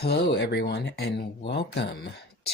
Hello, everyone, and welcome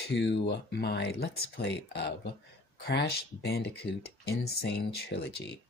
to my Let's Play of Crash Bandicoot N. Sane Trilogy.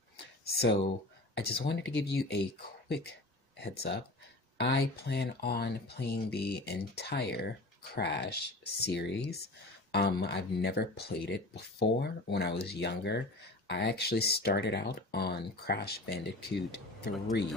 So, I just wanted to give you a quick heads up. I plan on playing the entire Crash series. Um, I've never played it before when I was younger. I actually started out on Crash Bandicoot 3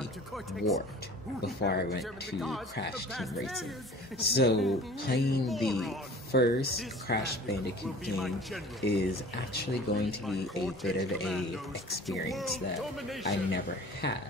Warped before I went to Crash Team Racing. So playing the first Crash Bandicoot game is actually going to be a bit of a experience that I never had,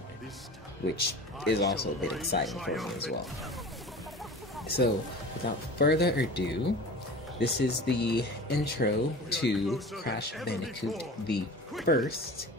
which is also a bit exciting for me as well. So without further ado, this is the intro to Crash Bandicoot, the first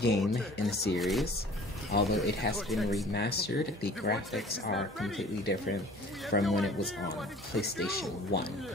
game in the series. Although it has been remastered, the graphics are completely different from when it was on PlayStation 1.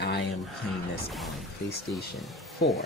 I am playing this on PlayStation 4,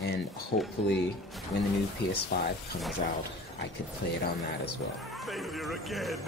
and hopefully when the new PS5 comes out, I could play it on that as well. Failure again!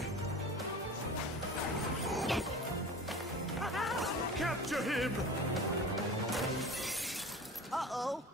Him! Uh-oh.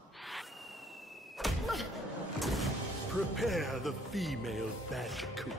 Prepare the female bandicoot.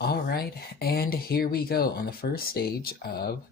Alright, and here we go on the first stage of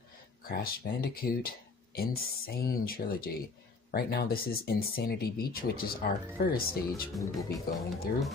Crash Bandicoot N. Sane Trilogy. Right now this is N. Sanity Beach, which is our first stage we will be going through.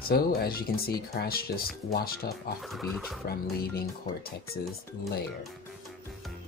So, as you can see, Crash just washed up off the beach from leaving Cortex's lair.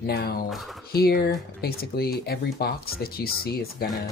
Now, here, basically, every box that you see is gonna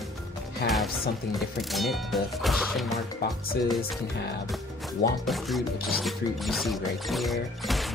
have something different in it. The question mark boxes can have Wumpa fruit, which is the fruit you see right here.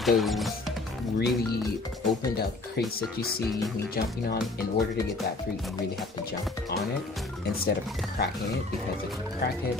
Those really opened up crates that you see me jumping on. In order to get that fruit, you really have to jump on it instead of cracking it, because if you crack it,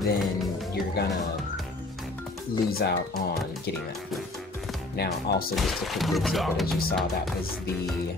then you're gonna lose out on getting that fruit. Now, also just a quick example, as you saw, that was the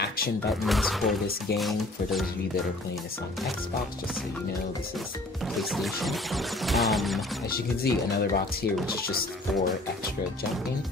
action buttons for this game. For those of you that are playing this on Xbox, just so you know, this is PlayStation. Um, as you can see, another box here, which is just for extra jumping.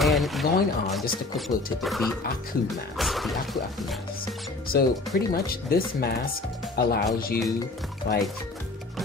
And going on, just a quick little tidbit, the Aku mask, the Aku Aku mask. So pretty much this mask allows you, like,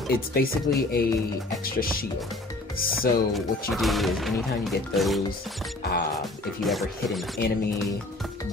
it's basically a extra shield. So what you do is anytime you get those, uh, if you ever hit an enemy,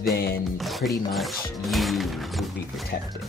then pretty much you will be protected.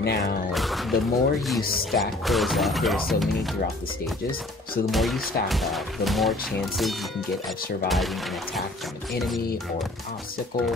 Now, the more you stack those up, there's so many throughout the stages, so the more you stack up, the more chances you can get of surviving an attack from an enemy or an obstacle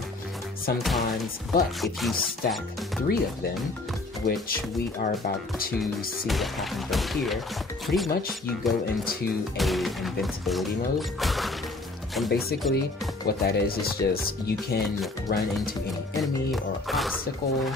sometimes. But if you stack three of them, which we are about to see what happens right here, pretty much you go into a invincibility mode. And basically, what that is, is just you can run into any enemy or obstacle,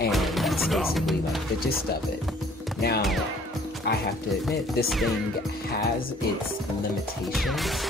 and that's basically like the gist of it. Now, I have to admit, this thing has its limitations.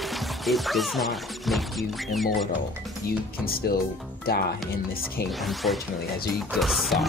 It does not make you immortal. You can still die in this game, unfortunately, as you just saw.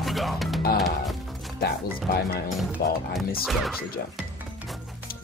Uh, that was by my own fault. I misjudged the jump.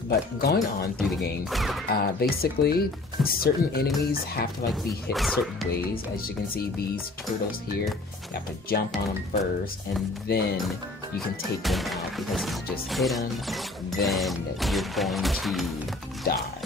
But going on through the game, uh, basically, certain enemies have to like be hit certain ways. As you can see, these turtles here, you have to jump on them first, and then you can take them out. Because if you just hit them, then you're going to die.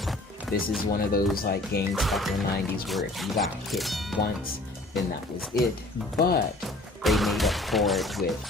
This is one of those like games in the 90s where if you got hit once, then that was it. But they made up for it with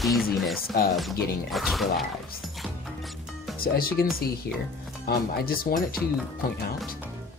the easiness of getting extra lives. So as you can see here, um, I just wanted to point out,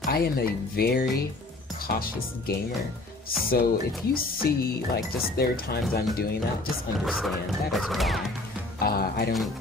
I am a very cautious gamer. So if you see, like, just there are times I'm doing that, just understand that is why. Uh, I don't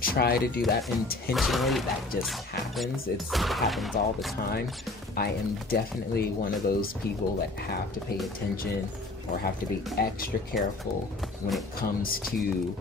try to do that intentionally, that just happens. It's, it happens all the time. I am definitely one of those people that have to pay attention or have to be extra careful when it comes to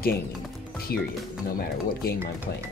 gaming period, no matter what game I'm playing.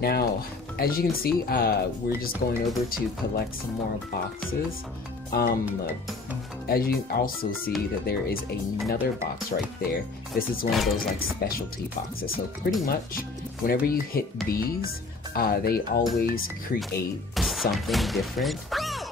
Now, as you can see, uh, we're just going over to collect some more boxes. Um, as you also see that there is another box right there. This is one of those like specialty boxes. So pretty much whenever you hit these, uh, they always create something different.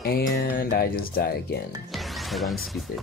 And I just die again because I'm stupid.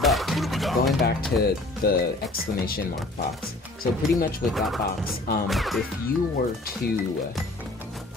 But going back to the exclamation mark box, so pretty much with that box, um, if you were to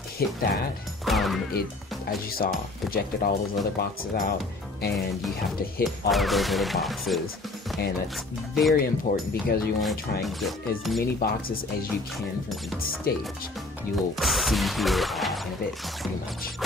hit that, um, it, as you saw, projected all those other boxes out, and you have to hit all of those other boxes, and that's very important because you want to try and get as many boxes as you can from each stage. You will see here in a bit, pretty much.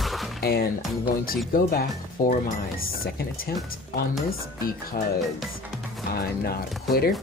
And I'm going to go back for my second attempt on this because I'm not a quitter.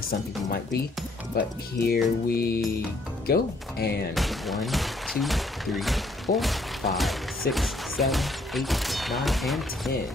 Some people might be, but here we go. And one, two, three, four, five, six, seven, eight, nine, and ten.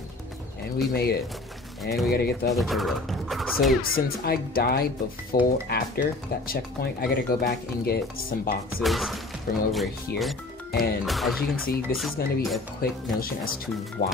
And we made it. And we gotta get the other turtle. So since I died before, after that checkpoint, I gotta go back and get some boxes from over here. And as you can see, this is going to be a quick notion as to why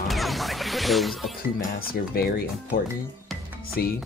those Aku masks are very important. See,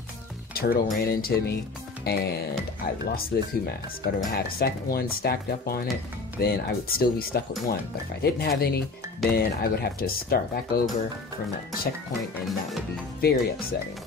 turtle ran into me and I lost the Aku mask. But if I had a second one stacked up on it, then I would still be stuck with one. But if I didn't have any, then I would have to start back over from that checkpoint and that would be very upsetting.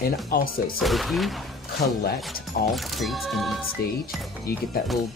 And also, so if you collect all crates in each stage, you get that little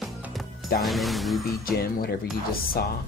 diamond, ruby, gem, whatever you just saw.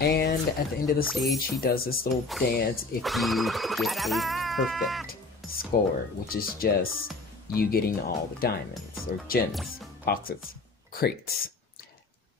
And at the end of the stage, he does this little dance if you get a perfect score, which is just you getting all the diamonds or gems, boxes, crates.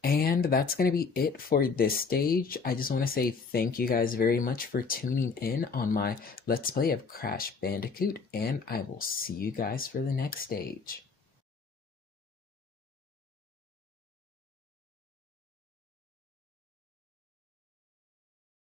And that's going to be it for this stage. I just want to say thank you guys very much for tuning in on my Let's Play of Crash Bandicoot, and I will see you guys for the next stage.